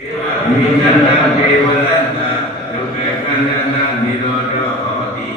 निजन केवल दुर्गकंदन निरोध होती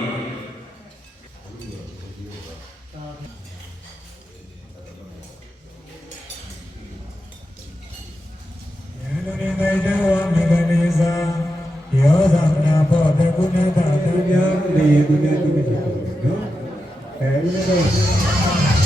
Thank you.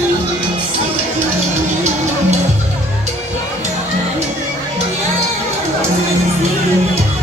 ရှိဘူးနော်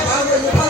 အဲဒီတော့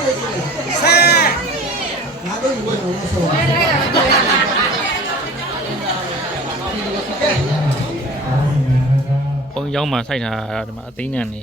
ဘုံရောက်မှစိုက်ထားတာဒီမှာအသိဉာဏ်နေ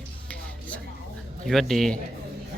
ရွက်တွေ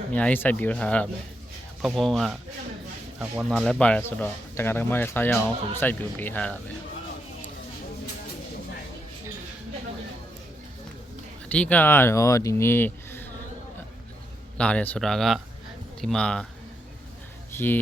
အများကြီးစိုက်ပြထားတာပဲဖုံဖုံက ဝန်သားလည်းပါတယ်ဆိုတော့တက္ကသိုလ်ရဲ့စားရအောင်ဆိုစိုက်ပြပေးထားတာပဲအဓိကကတော့ဒီနေ့လာတယ်ဆိုတာကဒီမှာရေ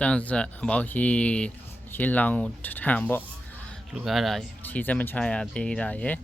တန်းဆက်အပေါင်းရေရေလောင်ထံပေါ့လူရတာရယ်ခြေစက်မချရသေးတာရယ်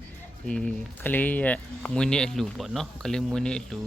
ဒီကလေးရဲ့မွေးနေ့အလှပေါ့နော်ကလေးမွေးနေ့အလှ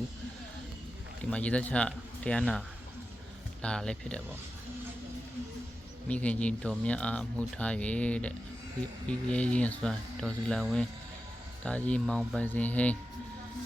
ဒီမှာရေသက်ချတရားနာ လာတာလည်းဖြစ်တယ်ပေါ့မိခင်ကြီးတော်မြတ်အားအမှုထား၍တဲ့ပြီးပြီးရဲရင်စွမ်းတော်စီလာဝင်းတာကြီးမောင်ပန်စင်ဟိန်း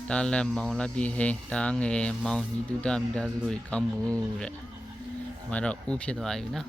တားလက်မောင်လက်ပြေဟိန်းတားငယ်မောင်ညီတုဒမိသားစုတို့ကောင်းမှုတဲ့ဒီမှာတော့ဥဖြစ်သွားပြီနော်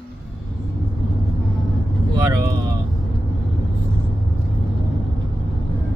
ခုကတော့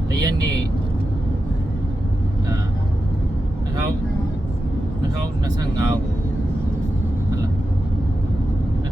တရက်နေ့အာ2025ကိုဟုတ်လား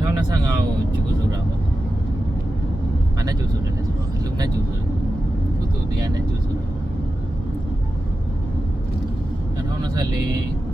2025ကိုကျူဆိုတာပေါ့။ဘာနဲ့ကျူဆိုတယ်လဲဆိုတော့အလုံးနဲ့ကျူဆိုတယ်။ကုသိုလ်တရားနဲ့ကျူဆိုတယ်2024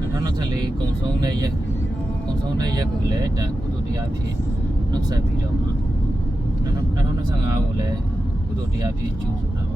2024ကုံဆုံးတဲ့ရက်ကုံဆုံးတဲ့ရက်ကိုလည်းဒါကုသိုလ်တရားဖြစ်နှုတ်ဆက်ပြီးတော့မှ2025ကိုလည်းကုသိုလ်တရားဖြစ်ကျူဆိုတာ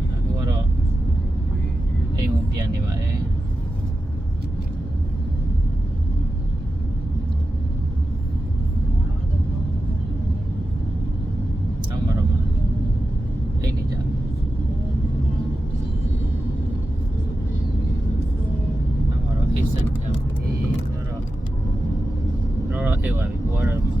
હતી આવી બોર્ડરમાં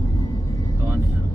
તો આની